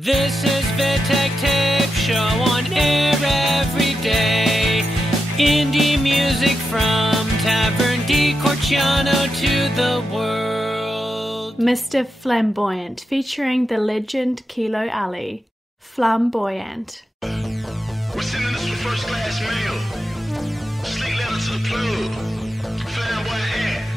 This is Vittek Tape Show on air every day. Indie music from Taverne di Corciano to the world. Mr. Flamboyant, featuring the legend Kilo Ali. Flamboyant.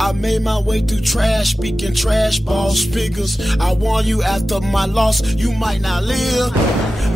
I made my way through trash, speaking trash balls, figures. I warn you after my loss, you might not live.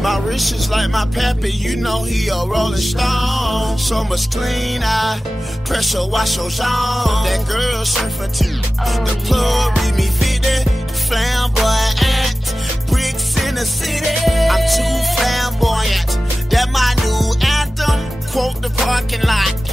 My wrist is like my pappy, you know he a rolling stone. So much clean eye, pressure wash your zone. That girl surfer too. The plug read me 50, flamboyant. Bricks in the city, I'm too flamboyant. That my new anthem, quote the parking lot.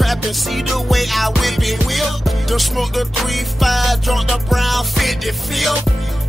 World trapping, see the way I whip it whip. The smoke the three five, drunk the brown fifty feel.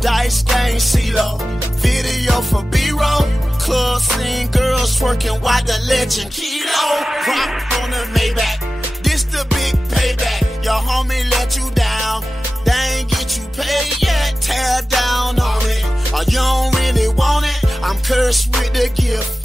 Dice game CeeLo, video for B-roll. Club scene, girls twerking, why the legend Kilo. Prop on the Maybach, this the big payback. Your homie let you down, they ain't get you paid yet. Tear down on it, or you don't really want it. I'm cursed with the gift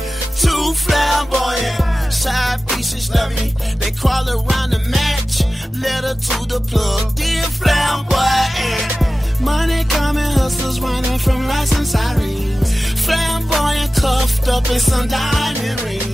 too flamboyant. Side pieces love me, they crawl around the match. Letter to the plug, dear flamboyant. Money coming, hustlers running from license sirens. Flamboyant, cuffed up in some diamond ring.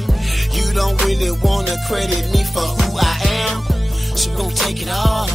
You don't really wanna credit me for who I am, so gon' take it all.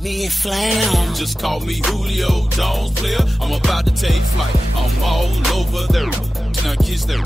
Me and Flam. Just call me Julio Jones player. I'm about to take flight. I'm all over there. Now kiss there.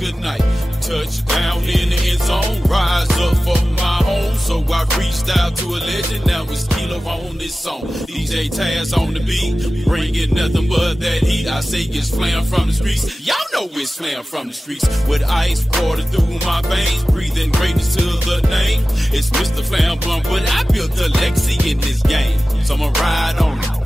Good night. Touchdown in the end zone. Rise up for my home. So I freestyle to a legend. Now it's Kilo on this song. DJ Taz on the beat. Bringing nothing but that heat. I say it's flam from the streets. Y'all know it's flam from the streets. With ice water through my veins. Breathing greatness to the name. It's Mr. Flam Bum, but I built a legacy in this game. So I'ma ride on it.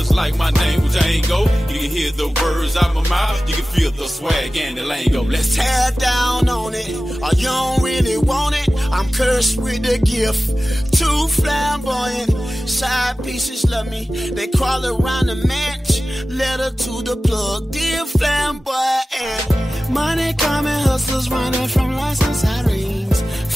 Just like my name, Django. You can hear the words out my mouth. You can feel the swag and the lingo. Let's tear down on it, or you don't really want it. I'm cursed with the gift, too flamboyant. Side pieces love me, they crawl around the match. Letter to the plug, dear flamboyant. Money coming, hustlers running from license sirens.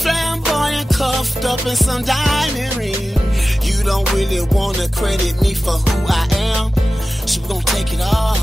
Flamboyant, cuffed up in some diamond ring. Credit me for who I am, so we gon' take it all.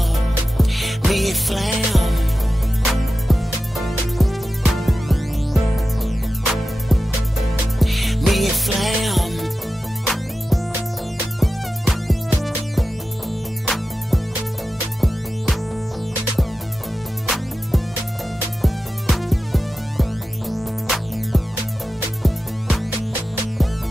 Me and Flam.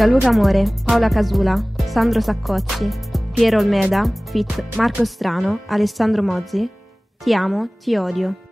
Gianluca Amore, Paola Casula, Sandro Saccocci, Piero Olmeda, Fit Marco Strano, Alessandro Mozzi. Ti amo, ti odio.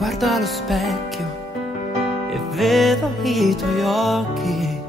Guardo allo specchio e vedo i tuoi occhi.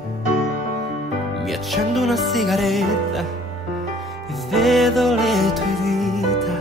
Mi accendo una sigaretta e vedo le tue dita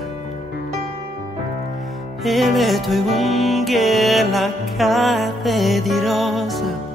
e le tue unghie laccate di rosa.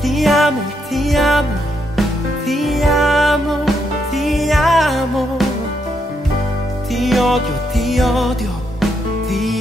Ti amo, ti amo, ti amo, ti amo. Ti odio, ti odio,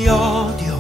ti odio,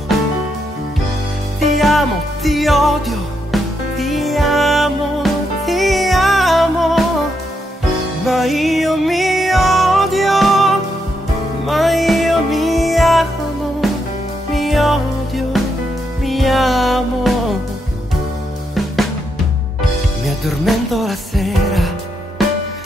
ti amo, ti odio, ti amo, ti amo, ma io mi odio, ma io mi amo, mi odio, mi amo. Mi addormento la sera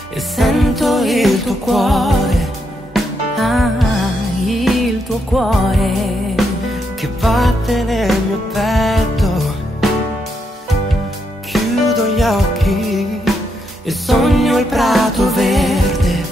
e sento il tuo cuore. Ah, il tuo cuore che batte nel mio petto. Chiudo gli occhi e sogno il prato verde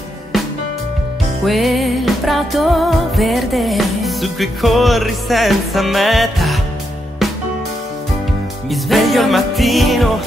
Quel prato verde. su cui corri senza meta. Mi sveglio al mattino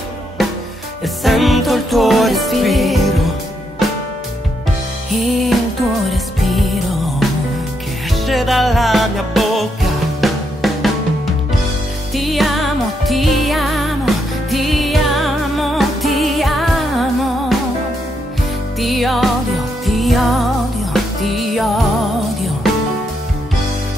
e sento il tuo respiro Il tuo respiro. che esce dalla mia bocca. guia.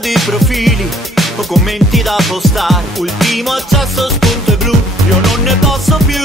Di profili o commenti da postare. Ultimo accesso spunto e blu. Io non ne posso più.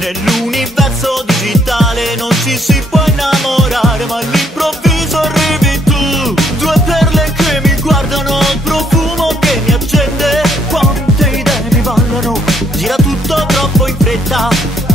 Nell'universo digitale non ci si può innamorare Ma all'improvviso arrivi tu. Due perle che mi guardano Il profumo che mi accende. Quante idee mi ballano Gira tutto troppo in fretta.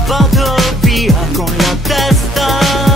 Vado via con la testa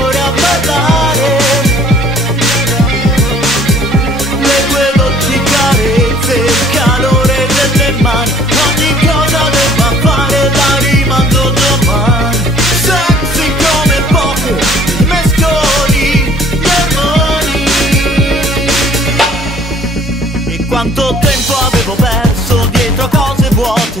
quanto tempo avevo perso dietro cose vuote.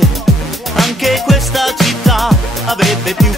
Anche questa città avrebbe più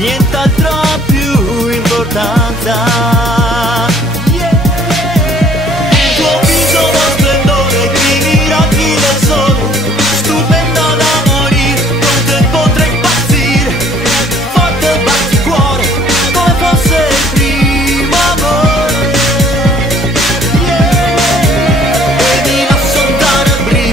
nient'altro più importanza.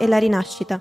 E la rinascita.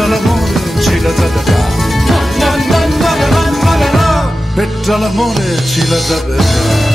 Petta l'amore, ci la da da da. Na na na na na na na. Petta l'amore, ci la da da da.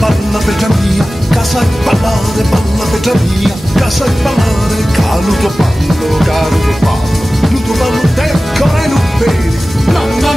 balla beta mia, casa e ballare, balla beta mia, casa e ballare, caluto ballo, caluto ballo, nudo ballo, decore nudo. Vedi, na na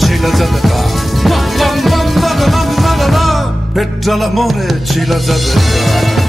ce la da da da, na na na na na na na na na, petta l'amore, ce la da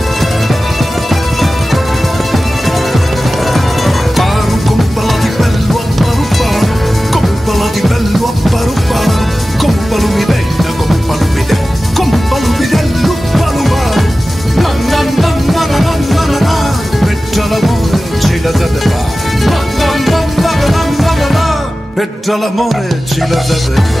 dall'amore ci lascia perdere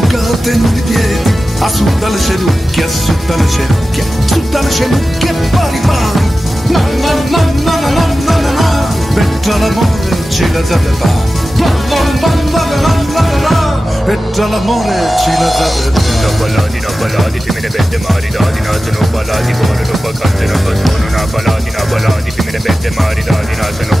senza l'amore? Ci lasciate Non ballati, non ballati, se me ne vende maritati Nato non ballati, buono non bacante, non fa suono Una ballati, una ballati, se me ne vende maritati Nato non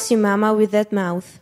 Kiss You Mama with That Mouth.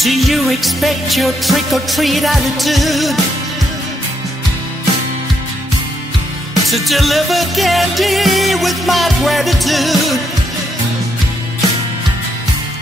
Do you expect your trick or treat attitude to deliver candy with my gratitude?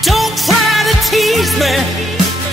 Don't try to tease me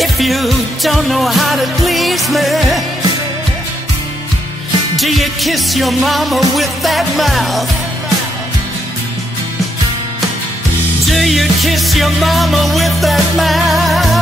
if you don't know how to please me. Do you kiss your mama with that mouth? Do you kiss your mama with that mouth?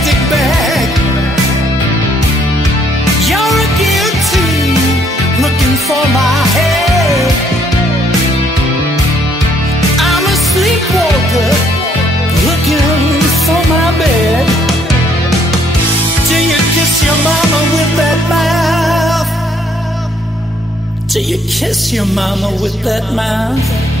Kiss your mama with that mouth.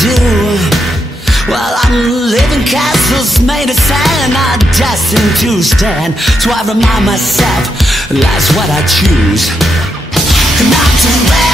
do. Well, I'm living castles made of sand Not destined to stand. So I remind myself Life's what I choose. And I'm to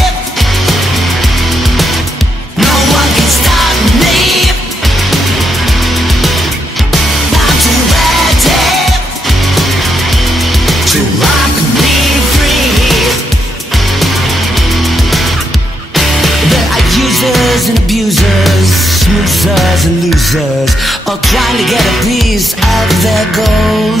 schmoozers and losers All trying to get a piece of their gold.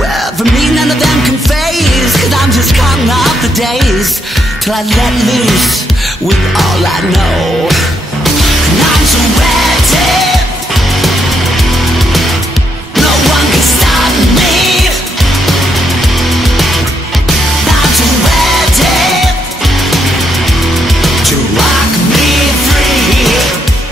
Well, for me none of them can phase Cause I'm just counting off the days Till I let loose with all I know.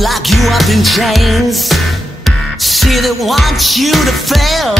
Lock you up in chains. See, they want you to fail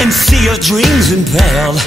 and see your dreams impaled.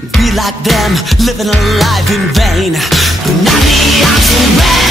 Be like them, living a life in vain. But not me, I'm.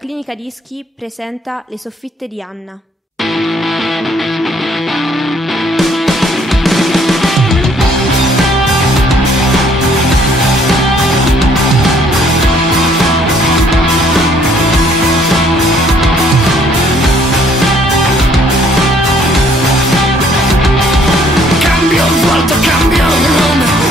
Clinica dischi presenta Le soffitte di Anna.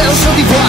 Eu sou de volta.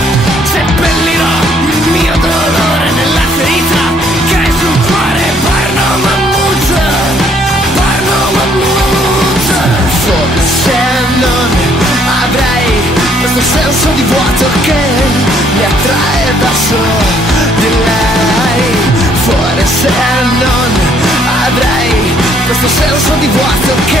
Questo senso di vuoto che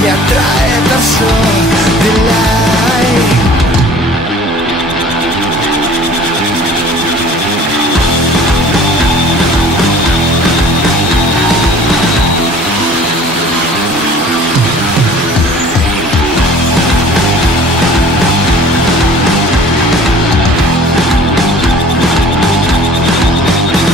mi attrae verso di lei.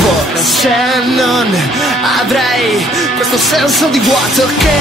Forse non avrei questo senso di vuoto che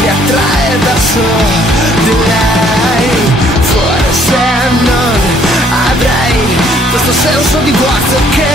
mi attrae verso di lei. Forse non avrei questo senso di vuoto che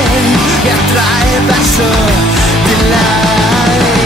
mi attrae verso di lei.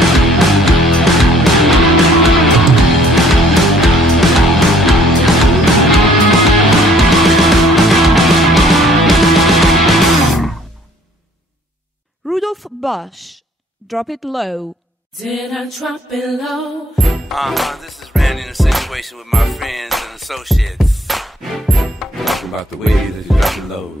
Randolph Drop It Low. Did I drop it low? Uh-huh, this is Randy in a situation with my friends and associates. Talking about the way that you drop it low.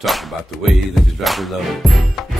Talking about the way that you drop it low.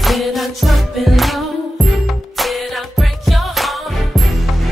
Did I drop it low? Did I break your heart?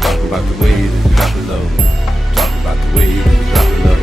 Talking about the way that you drop it low. Talking about the way that you drop it low.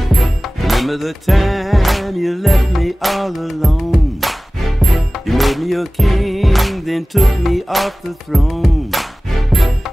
Remember the time you left me all alone. You made me your king, then took me off the throne.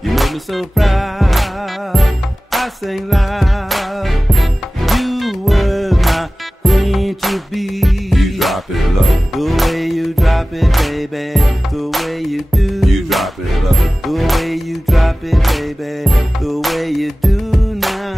You made me so proud. I sang loud. You were my queen to be. You drop it low. The way you drop it, baby. The way you do. You drop it low. The way you drop it, baby. The way you do now.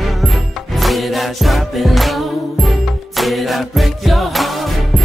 Did I drop it low? Did I break your heart?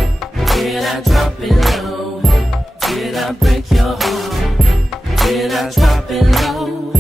Did I drop I break your heart? Did I drop it low?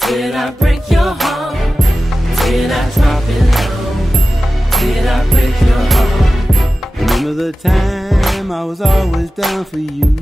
Did I break your heart? Did I drop it low? Did I break your heart? Remember the time I was always down for you.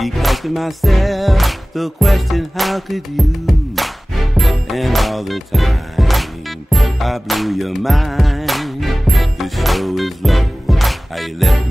Keep asking myself the question, how could you? And all the time I blew your mind. The show is low. How you left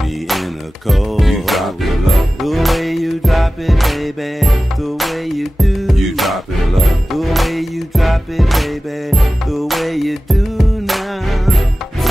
me cold. You drop it low. The way you drop it, baby. The way you do. You drop it low. The way you drop it, baby. The way you do now.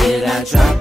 Did I drop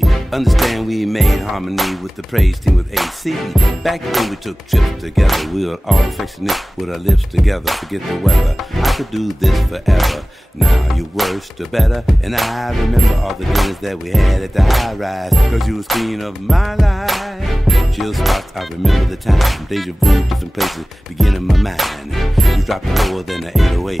Understand we made harmony with the praise team with AC. Back when we took trips together, we were all affectionate with our lips together. Forget the weather. I could do this forever. Now you're worse to better. And I remember all the dinners that we had at the high rise. Cause you was queen of my life. Chill spots, I remember the time. Deja vu, different places begin in my mind. You dropped lower than the 808.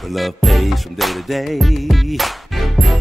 But love pays from day to day.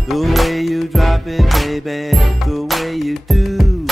The way you drop it, baby, the way you do.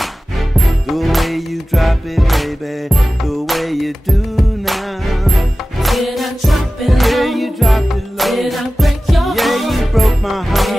The way you drop it, baby, the way you do now. Did I drop it low? Yeah, you dropped it low. Did I break your heart? Yeah, you broke my heart.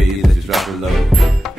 Way that you drop it low.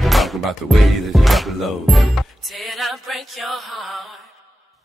Talking about the way that you drop it low. Did I break your heart?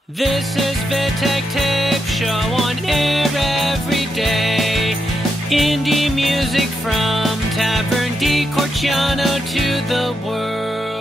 This is Vittek Tape Show on air every day. Indie music from Taverne di Corciano to the world.